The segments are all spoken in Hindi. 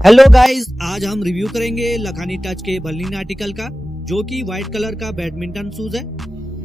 हेलो गाइस आज हम रिव्यू करेंगे लखानी टच के बर्लिन आर्टिकल का, जो कि व्हाइट कलर का बैडमिंटन शूज़ है।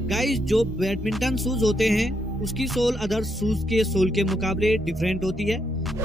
गाइस जो बैडमिंटन शूज़ होते हैं, उसकी सोल अदर शूज़ के सोल के मुकाबले डिफरेंट होती है,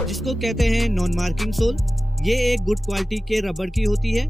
जिसको कहते हैं नॉन मार्किंग सोल ये एक गुड क्वालिटी के रबड़ की होती है।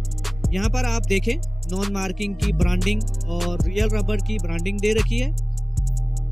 यहाँ पर आप देखें नॉन मार्किंग की ब्रांडिंग और रियल रबड़ की ब्रांडिंग दे रखी है।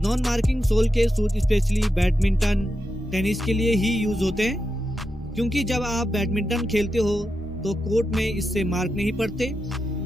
नॉन मार्किंग सोल के शूज़ स्पेशली बैडमिंटन टेनिस के लिए ही यूज़ होते हैं। क्योंकि जब आप बैडमिंटन खेलते हो तो कोर्ट में इससे मार्क नहीं पड़ते।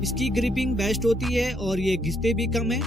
इसकी ग्रिपिंग बेस्ट होती है और ये घिसते भी कम है।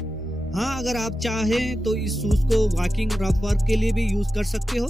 हाँ अगर आप चाहें तो इस शूज़ को वॉकिंग रफ वर्क के लिए भी यूज़ कर सकते हो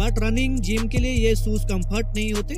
बट रनिंग जिम के लिए ये शूज़ कंफर्ट नहीं होते।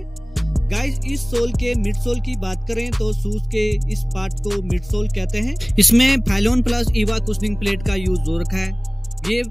गाइस इस सोल के मिड सोल की बात करें तो शूज़ के इस पार्ट को मिड सोल कहते हैं। इसमें phylon plus EVA cushioning plate का यूज़ हो रखा है। ये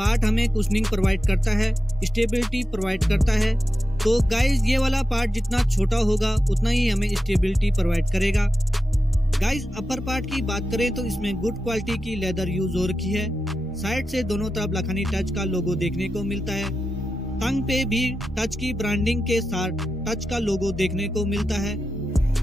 पार्ट हमें कुशनिंग प्रोवाइड करता है स्टेबिलिटी प्रोवाइड करता है। तो गाइज़ ये वाला पार्ट जितना छोटा होगा, उतना ही हमें स्टेबिलिटी प्रोवाइड करेगा। गाइज़ अपर पार्ट की बात करें तो इसमें गुड क्वालिटी की लेदर यूज़ हो रखी है। साइड से दोनों तरफ़ लखानी टच का लोगो देखने को मिलता है। टंग पे भी टच की ब्रांडिंग के साथ टच का लोगो देखने को मिलता है।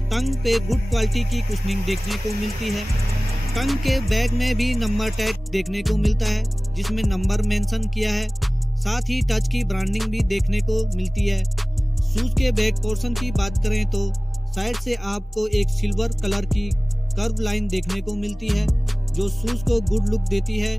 टंग पे गुड क्वालिटी की कुशनिंग देखने को मिलती है। टंग के बैग में भी नंबर टैग देखने को मिलता है, जिसमें नंबर मेंशन किया है। साथ ही टच की ब्रांडिंग भी देखने को मिलती है। शूज़ के बैक पोर्शन की बात करें तो साइड से आपको एक सिल्वर कलर की कर्व लाइन देखने को मिलती है, जो शूज़ को गुड लुक देती है।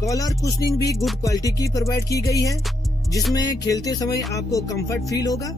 कॉलर कुशनिंग भी गुड क्वालिटी की प्रोवाइड की गई है, जिसमें खेलते समय आपको कंफर्ट फील होगा।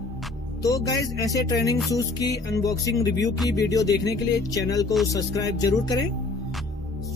तो गाइज़ ऐसे ट्रेनिंग शूज़ की अनबॉक्सिंग रिव्यू की वीडियो देखने के लिए चैनल को सब्सक्राइब ज़रूर करें।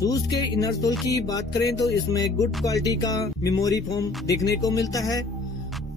शूज़ के इनर सोल की बात करें तो इसमें गुड क्वालिटी का मेमोरी फोम देखने को मिलता है,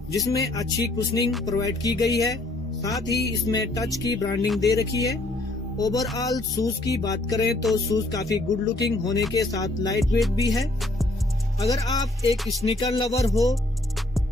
जिसमें अच्छी कुशनिंग प्रोवाइड की गई है। साथ ही इसमें टच की ब्रांडिंग दे रखी है। ओवरऑल शूज़ की बात करें तो शूज़ काफ़ी गुड लुकिंग होने के साथ लाइट वेट भी है। अगर आप एक स्निकर लवर हो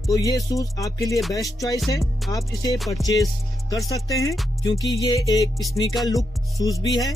तो ये शूज़ आपके लिए बेस्ट चॉइस है। आप इसे परचेज कर सकते हैं, क्योंकि ये एक स्निकर लुक शूज़ भी है।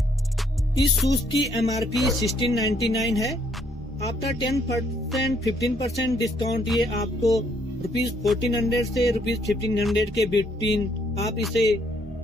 इस शूज़ की M R P sixteen ninety nine है। आपका ten percent fifteen percent discount ये आपको रुपीज़ फोर्टीन हंड्रेड से रुपीज़ फिफ्टीन हंड्रेड के बिटवीन आप इसे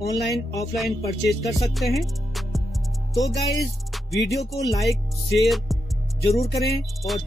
ऑनलाइन ऑफलाइन परचेज कर सकते हैं। तो गाइज़ वीडियो को लाइक शेयर ज़रूर करें और